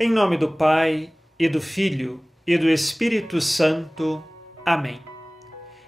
Em nome do Pai, e do Filho, e do Espírito Santo. Amém.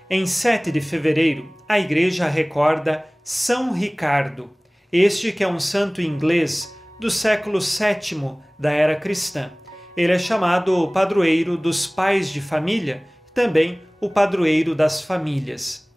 Em 7 de fevereiro, a Igreja recorda São Ricardo, este que é um santo inglês do século VII da era cristã. Ele é chamado o padroeiro dos pais de família, também o padroeiro das famílias.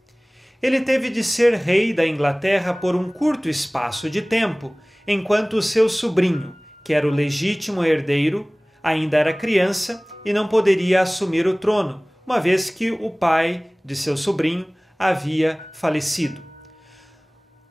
Ele teve de ser rei da Inglaterra por um curto espaço de tempo, enquanto seu sobrinho, que era o legítimo herdeiro, ainda era criança e não poderia assumir o trono, uma vez que o pai de seu sobrinho havia falecido.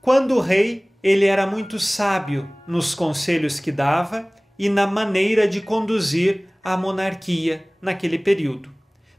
Quando rei, ele era muito sábio nos conselhos que dava e na maneira de conduzir a monarquia naquele período.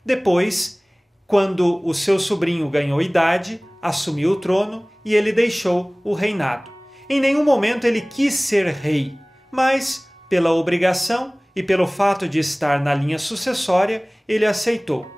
Depois, quando o seu sobrinho ganhou idade, assumiu o trono e ele deixou o reinado. Em nenhum momento ele quis ser rei, mas, pela obrigação e pelo fato de estar na linha sucessória, ele aceitou.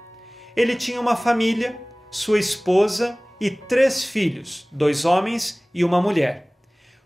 Ele tinha uma família, sua esposa e três filhos, dois homens e uma mulher.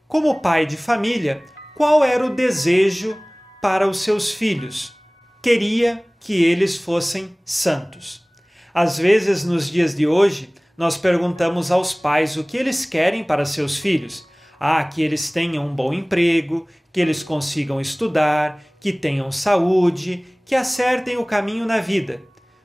Como pai de família, qual era o desejo para os seus filhos? Queria que eles fossem santos. Às vezes, nos dias de hoje, nós perguntamos aos pais o que eles querem para seus filhos. Ah, que eles tenham um bom emprego, que eles consigam estudar, que tenham saúde, que acertem o caminho na vida.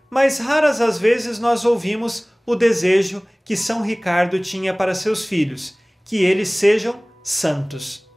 Mas raras as vezes nós ouvimos o desejo que São Ricardo tinha para seus filhos, que eles sejam santos.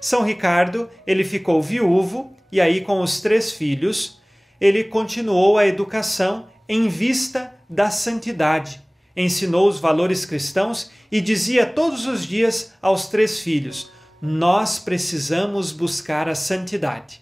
São Ricardo, ele ficou viúvo e aí com os três filhos, ele continuou a educação em vista da santidade. Ensinou os valores cristãos e dizia todos os dias aos três filhos: Nós precisamos buscar a santidade.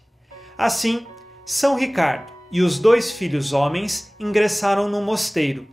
Assim, São Ricardo e os dois filhos homens ingressaram num mosteiro,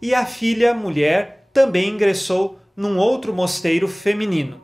e a filha mulher também ingressou num outro mosteiro feminino.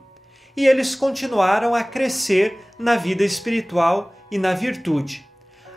E eles continuaram a crescer na vida espiritual e na virtude.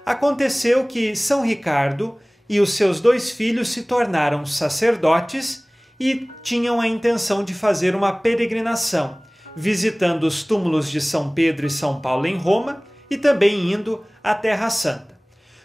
Aconteceu que São Ricardo e os seus dois filhos se tornaram sacerdotes e tinham a intenção de fazer uma peregrinação, visitando os túmulos de São Pedro e São Paulo em Roma e também indo à Terra Santa.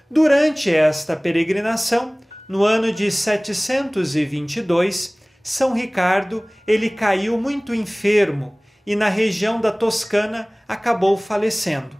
Durante esta peregrinação, no ano de 722, São Ricardo ele caiu muito enfermo e na região da Toscana acabou falecendo.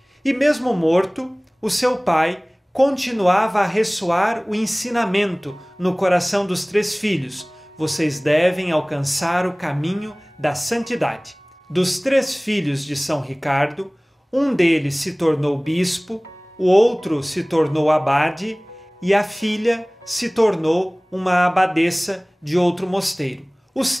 E mesmo morto, o seu pai continuava a ressoar o ensinamento no coração dos três filhos: vocês devem alcançar o caminho da santidade. Dos três filhos de São Ricardo, um deles se tornou bispo, o outro se tornou abade e a filha se tornou uma abadesa de outro mosteiro. Os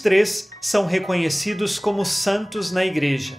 três são reconhecidos como santos na igreja.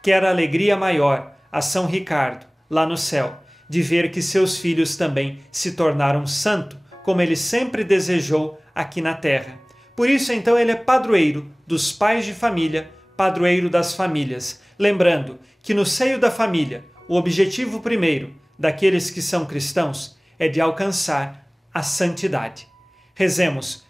Quer alegria maior a São Ricardo, lá no céu, de ver que seus filhos também se tornaram santo, como ele sempre desejou aqui na terra. Por isso, então, ele é padroeiro dos pais de família, padroeiro das famílias. Lembrando que no seio da família, o objetivo primeiro daqueles que são cristãos é de alcançar a santidade. Rezemos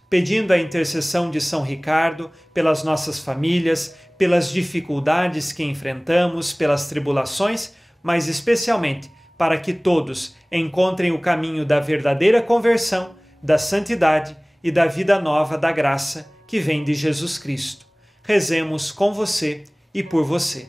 pedindo a intercessão de São Ricardo pelas nossas famílias, pelas dificuldades que enfrentamos, pelas tribulações, mas especialmente para que todos encontrem o caminho da verdadeira conversão, da santidade e da vida nova da graça que vem de Jesus Cristo. Rezemos com você e por você.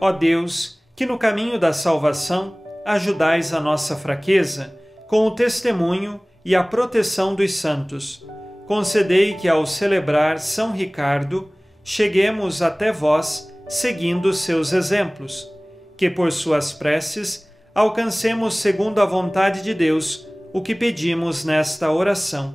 Ó Deus, que no caminho da salvação ajudais a nossa fraqueza com o testemunho e a proteção dos santos. Concedei que ao celebrar São Ricardo, cheguemos até vós seguindo seus exemplos, que por suas preces alcancemos segundo a vontade de Deus o que pedimos nesta oração.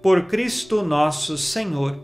Por Cristo nosso Senhor.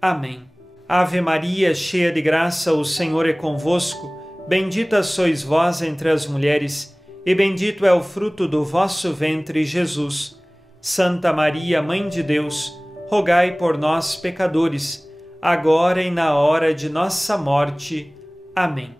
Amém. Ave Maria, cheia de graça, o Senhor é convosco. Bendita sois vós entre as mulheres, e bendito é o fruto do vosso ventre, Jesus. Santa Maria, Mãe de Deus, rogai por nós, pecadores, agora e na hora de nossa morte. Amém.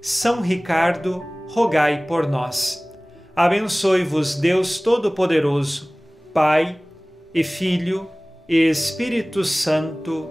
São Ricardo, rogai por nós. Abençoe-vos Deus Todo-Poderoso, Pai e Filho e Espírito Santo.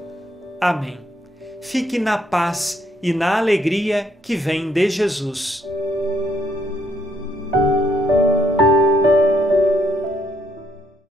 Amém. Fique na paz e na alegria que vem de Jesus.